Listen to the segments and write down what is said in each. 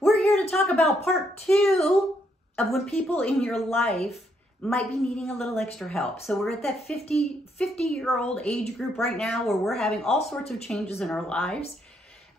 We're here to talk about part two of when people in your life might be needing a little extra help. So we're at that 50, 50 year old age group right now where we're having all sorts of changes in our lives,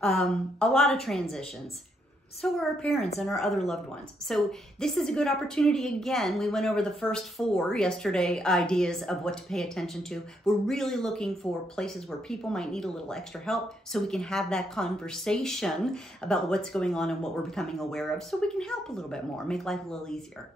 um, a lot of transitions so are our parents and our other loved ones. So this is a good opportunity. Again, we went over the first four yesterday ideas of what to pay attention to. We're really looking for places where people might need a little extra help so we can have that conversation about what's going on and what we're becoming aware of so we can help a little bit more, make life a little easier.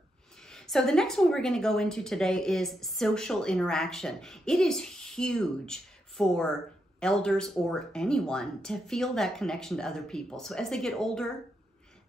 So the next one we're going to go into today is social interaction. It is huge for elders or anyone to feel that connection to other people. So as they get older,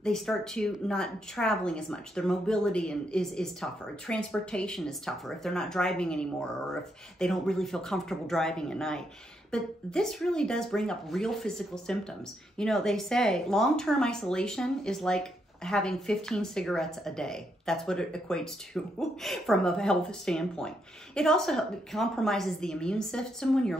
they start to not traveling as much. Their mobility and is, is tougher. Transportation is tougher if they're not driving anymore or if they don't really feel comfortable driving at night. But this really does bring up real physical symptoms. You know, they say long-term isolation is like having 15 cigarettes a day. That's what it equates to from a health standpoint. It also compromises the immune system when you're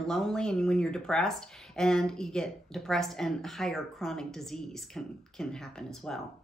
lonely and when you're depressed, and you get depressed and higher chronic disease can, can happen as well.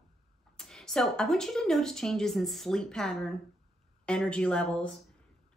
So I want you to notice changes in sleep pattern, energy levels,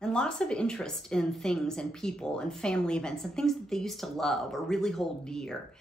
and loss of interest in things and people and family events and things that they used to love or really hold dear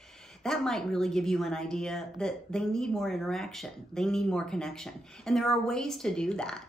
that might really give you an idea that they need more interaction. They need more connection. And there are ways to do that.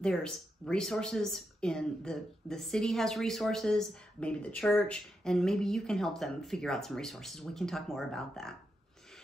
There's resources in the, the city has resources, maybe the church, and maybe you can help them figure out some resources. We can talk more about that.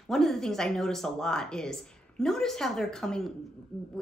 One of the things I notice a lot is notice how they're coming,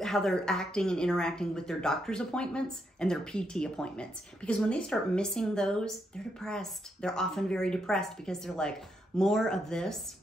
how they're acting and interacting with their doctor's appointments and their PT appointments. Because when they start missing those, they're depressed. They're often very depressed because they're like, more of this.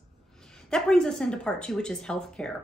That brings us into part two, which is healthcare.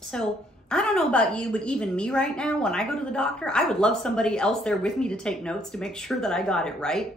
So I don't know about you, but even me right now, when I go to the doctor, I would love somebody else there with me to take notes to make sure that I got it right.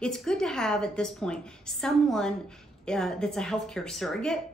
It's good to have at this point someone uh, that's a healthcare surrogate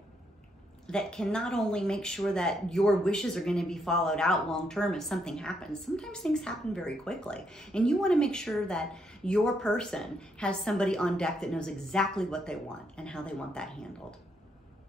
that can not only make sure that your wishes are going to be followed out long term if something happens. Sometimes things happen very quickly, and you want to make sure that your person has somebody on deck that knows exactly what they want and how they want that handled.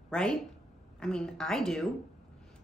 Right? I mean, I do.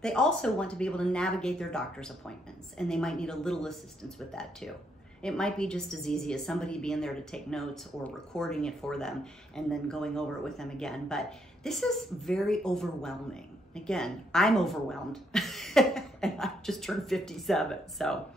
They also want to be able to navigate their doctor's appointments, and they might need a little assistance with that too. It might be just as easy as somebody being there to take notes or recording it for them and then going over it with them again. But this is very overwhelming. Again, I'm overwhelmed and I just turned 57. So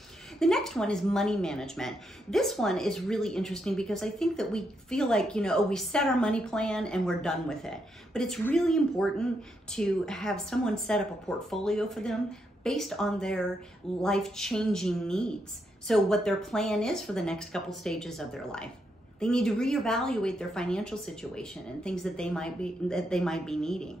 the next one is money management. This one is really interesting because I think that we feel like, you know, oh, we set our money plan and we're done with it. But it's really important to have someone set up a portfolio for them based on their life-changing needs. So what their plan is for the next couple stages of their life. They need to reevaluate their financial situation and things that they might be that they might be needing.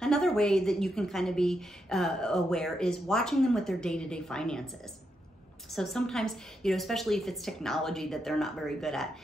Another way that you can kind of be uh, aware is watching them with their day-to-day finances. So sometimes, you know, especially if it's technology that they're not very good at,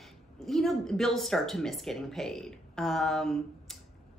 you know, bills start to miss getting paid. Um,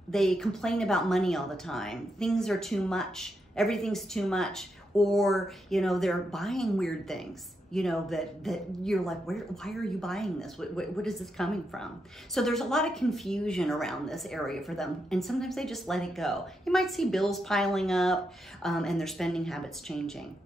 they complain about money all the time. Things are too much. Everything's too much. Or, you know, they're buying weird things you know, that, that you're like, where, why are you buying this? What, what, what is this coming from? So there's a lot of confusion around this area for them. And sometimes they just let it go. You might see bills piling up um, and their spending habits changing.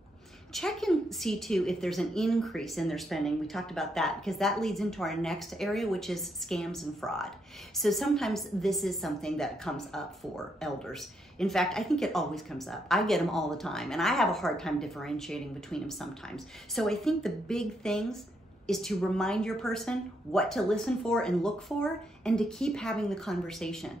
Check and see too if there's an increase in their spending. We talked about that because that leads into our next area, which is scams and fraud. So sometimes this is something that comes up for elders. In fact, I think it always comes up. I get them all the time and I have a hard time differentiating between them sometimes. So I think the big things is to remind your person what to listen for and look for and to keep having the conversation.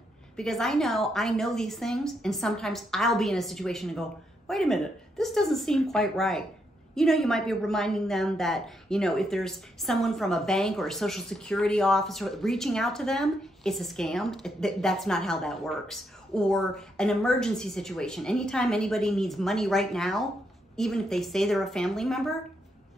Because I know, I know these things and sometimes I'll be in a situation and go, wait a minute, this doesn't seem quite right. You know, you might be reminding them that, you know, if there's someone from a bank or a social security officer reaching out to them, it's a scam. That's not how that works. Or an emergency situation. Anytime anybody needs money right now, even if they say they're a family member,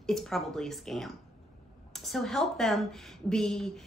it's probably a scam. So help them be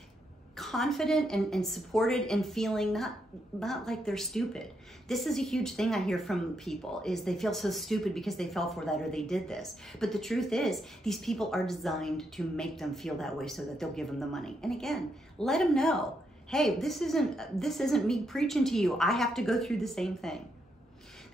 confident and, and supported and feeling not, not like they're stupid. This is a huge thing I hear from people is they feel so stupid because they fell for that or they did this. But the truth is these people are designed to make them feel that way so that they'll give them the money. And again, let them know, hey, this isn't, this isn't me preaching to you. I have to go through the same thing.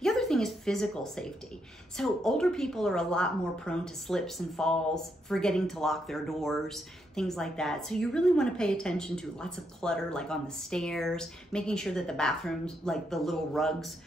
The other thing is physical safety. So older people are a lot more prone to slips and falls, forgetting to lock their doors, things like that. So you really want to pay attention to lots of clutter like on the stairs, making sure that the bathrooms, like the little rugs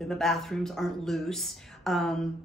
in the bathrooms aren't loose. Um,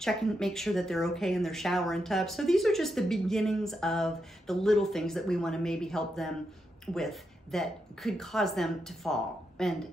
check and make sure that they're okay in their shower and tub. So these are just the beginnings of the little things that we want to maybe help them with that could cause them to fall. And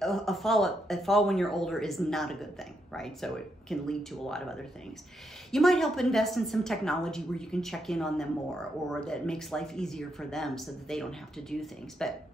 a fall, a fall when you're older is not a good thing, right? So it can lead to a lot of other things. You might help invest in some technology where you can check in on them more or that makes life easier for them so that they don't have to do things. But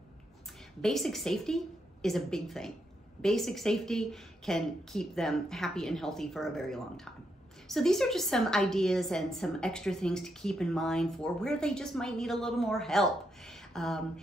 basic safety is a big thing. Basic safety can keep them happy and healthy for a very long time. So these are just some ideas and some extra things to keep in mind for where they just might need a little more help. Um,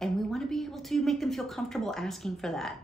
and we want to be able to make them feel comfortable asking for that.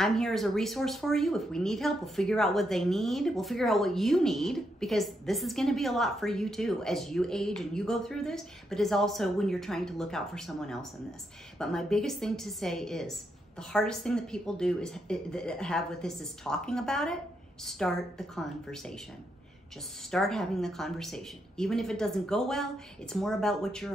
I'm here as a resource for you. If we need help, we'll figure out what they need. We'll figure out what you need because this is going to be a lot for you too as you age and you go through this, but is also when you're trying to look out for someone else in this. But my biggest thing to say is the hardest thing that people do is eh, that have with this is talking about it. Start the conversation. Just start having the conversation. Even if it doesn't go well, it's more about what you're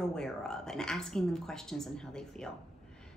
aware of and asking them questions and how they feel.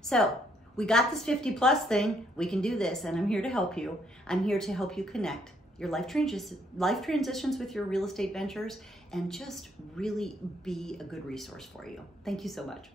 So we got this 50 plus thing. We can do this and I'm here to help you. I'm here to help you connect your life, transi life transitions with your real estate ventures and just really be a good resource for you. Thank you so much.